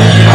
Yeah.